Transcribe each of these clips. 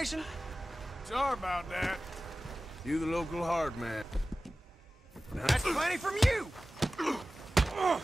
information? Sorry about that. You the local hard man. That's plenty from you!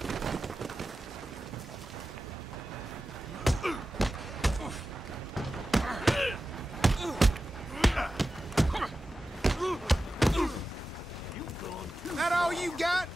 That all you got?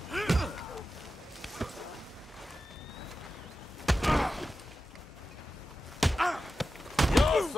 You're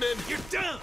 surrounded. You're done!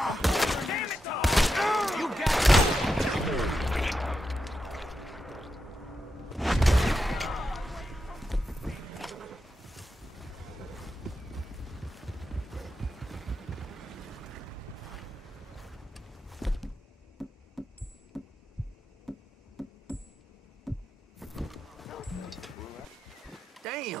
Damn.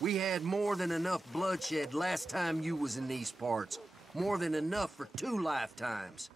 We had more than enough bloodshed last time you was in these parts. More than enough for two lifetimes.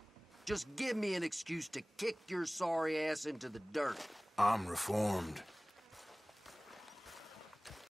Just give me an excuse to kick your sorry ass into the dirt. I'm reformed.